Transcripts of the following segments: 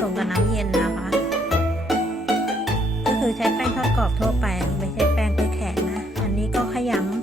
สมกับน้ำเย็นนะคะ ก็คือใช้แป้งทอดกรอบทั่วไป ไม่ใช่แป้งไปแขกนะ อันนี้ก็ขยำ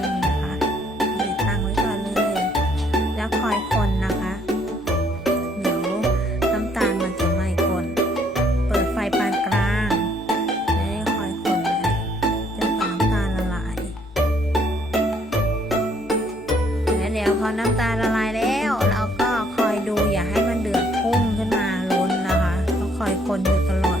พอน้ำตาลละลายแล้ว เราก็คอยดูอย่าให้มันเดือดพุ่งขึ้นมาล้นนะคะต้องคอยคนอยู่ตลอด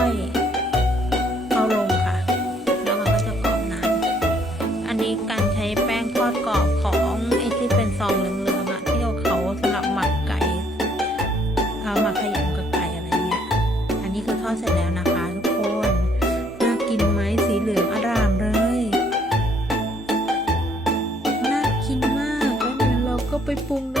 เรา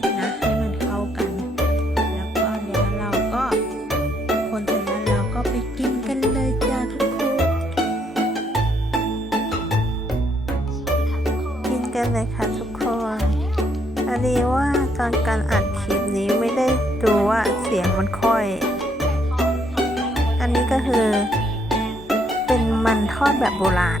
ทอดแบบโบราณ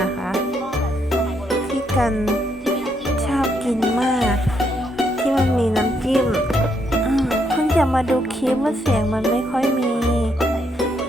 นะคะ ที่กันชอบกินมาก ที่มันมีน้ำจิ้มเพิ่งจะมาดูคลิปว่าเสียงมันไม่ค่อยมี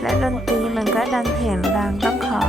และดนตรีมันก็ดันเสียงดังต้องขอ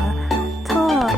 โทษ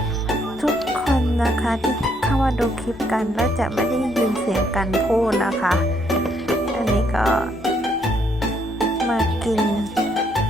ทุกคนนะคะที่เข้ามาดูคลิปกันแล้วจะไม่ได้ยินเสียงกันพูดนะคะ อันนี้ก็มากิน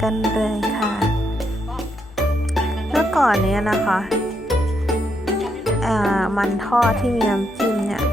กันเลยค่ะ ก่อนเนี้ยนะคะอ่ามันทอดที่มีน้ำจิ้มเนี่ย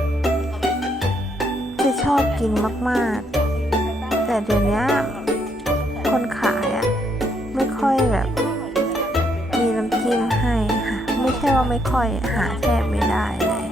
จะชอบกินมากๆ แต่เดี๋ยวนี้คนขายอะไม่ค่อยแบบ มีน้ำจิ้มให้ค่ะ ไม่ใช่ว่าไม่ค่อยหาแทบไม่ได้เลย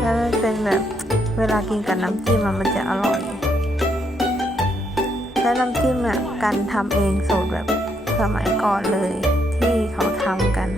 แล้วมันเป็นแบบเวลากินกับน้ำจิ้มอะมันจะอร่อย แล้วน้ำจิ้มอะกันทำเองสูตรแบบสมัยก่อนเลย ที่เขาทำกัน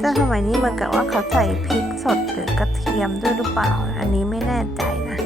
แต่สมัยนี้เหมันกับว่าเขาใส่พริกสดหรือกระเทียมด้วยหรือเปล่า อันนี้ไม่แน่ใจนะ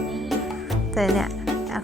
แต่เนี่ย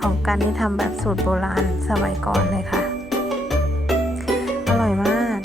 ของกันนี่ทำแบบสูตรโบราณสมัยก่อนเลยค่ะ อร่อยมาก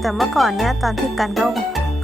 แต่เมื่อก่อนเนี้ยตอนที่กันเข้า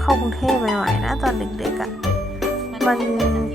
เข้ากรุงเทพใหม่ๆนะตอนเด็กๆอะ่ะมัน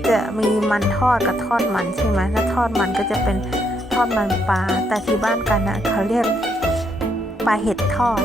จะมีมันทอดกับทอดมันใช่ไหมถ้าทอดมันก็จะเป็นทอดมันปลาแต่ที่บ้านกันอะเขาเรียกปลาเห็ดทอด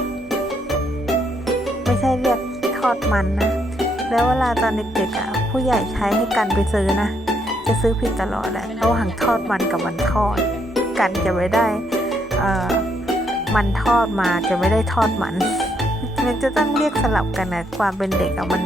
ไม่ใช่เรียกทอดมันนะ แล้วเวลาตอนเด็กๆอะผู้ใหญ่ใช้ให้กันไปซื้อนะ จะซื้อผิดตลอดแหละระหว่างทอดมันกับมันทอด กันจะไม่ได้เอ่อมันทอดมาจะไม่ได้ทอดมัน มันจะต้องเรียกสลับกันนะความเป็นเด็กอะมัน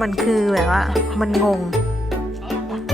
มันคือแบบว่า มันงง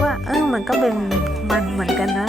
ว่าเออมันก็เป็นมันเหมือนกันนะ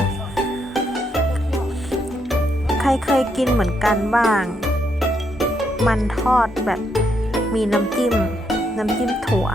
ใครเคยกินเหมือนกันบ้าง มันทอดแบบมีน้ำจิ้ม น้ำจิ้มถั่ว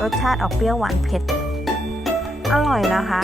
รสชาติออกเปรี้ยวหวานเผ็ด อร่อยนะคะ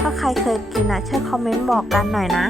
ถ้าใครเคยกินอะช่วยคอมเมนต์บอกกันหน่อยนะ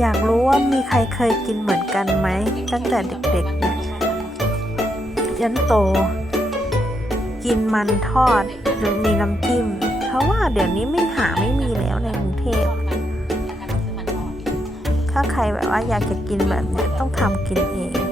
อยากรู้ว่ามีใครเคยกินเหมือนกันไหม ตั้งแต่เด็กๆเนี่ยยันโต กินมันทอดหรือมีน้ำจิ้ม เพราะว่าเดี๋ยวนี้ไม่หาไม่มีแล้วในกรุงเทพถ้าใครแบบว่าอยากจะกินแบบเนี้ยต้องทำกินเอง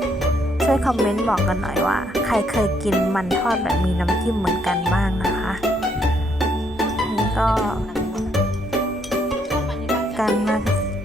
ช่วยคอมเมนต์บอกกันหน่อยว่า ใครเคยกินมันทอดแบบมีน้ำจิ้มเหมือนกันบ้างนะคะนี่ก็กันมา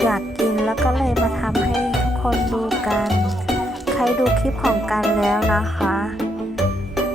อยากกินแล้วก็เลยมาทำให้ทุกคนดูกัน ใครดูคลิปของกันแล้วนะคะ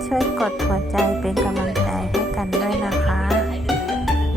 ช่วยกดหัวใจเป็นกำลังใจให้กันด้วยนะคะ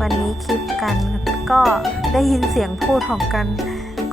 วันนี้คลิปกันก็ได้ยินเสียงพูดของกัน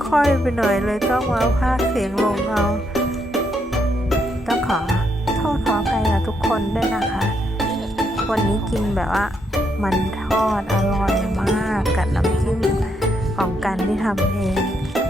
ค่อยไปหน่อยเลยต้องมาพากเสียงลงเอา ขอโทษขออภัยกับทุกคนด้วยนะคะ วันนี้กินแบบว่า มันทอดอร่อยมากกับน้ำจิ้มของกันที่ทำเอง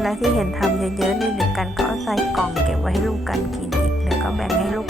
และที่เห็นทำเยอะๆนี่เดี๋ยวกันก็ใส่กล่องเก็บไว้ให้ลูกกันกินอีกเดี๋ยวก็แบ่งให้ลูก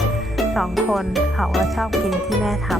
สองคนเขาก็ชอบกินที่แม่ทำ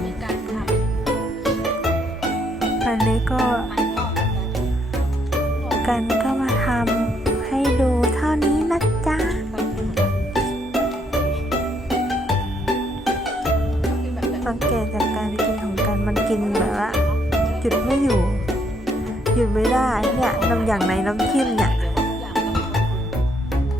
อันนี้ก็กันก็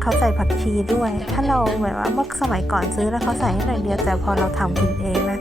เขาใส่ผักชีด้วย ถ้าเราแบบว่าเมื่อสมัยก่อนซื้อแล้วเขาใส่ให้หน่อยเดียวแต่พอเราทำกินเองนะ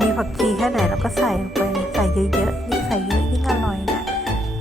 มีผักชีแค่ไหนเราก็ใส่ลงไปใส่เยอะๆยิ่งใส่เยอะยิ่งอร่อยนี่ย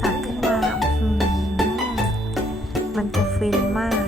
ตักขึ้นมาอืมมันจะฟินมาก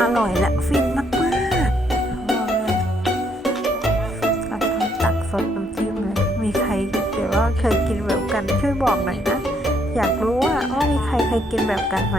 อร่อยและฟินมากๆกลยก็ทำตักสดน้ำจิ้มเลยมีใครเดี๋ยวว่าเคยกินแบบกันช่วยบอกหน่อยนะอยากรู้ว่าว่ามีใครเคยกินแบบกันไหม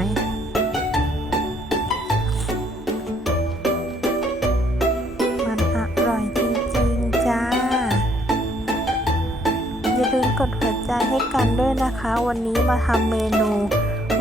ใจให้กันด้วยนะคะ วันนี้มาทำเมนู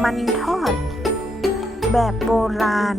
มันทอด แบบโบราณ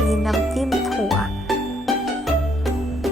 มีน้ำจิ้มถั่ว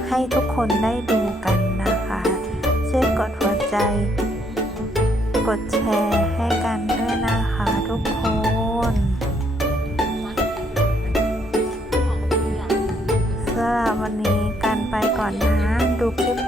ให้ทุกคนได้ดูกันนะคะช่วยกดหัวใจ กดแชร์ให้กันด้วยนะคะทุกคนสำหรับวันนี้กันไปก่อนนะ ดูคลิป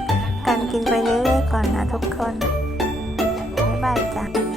กันกินไปเรื่อยๆก่อนนะทุกคน bàn.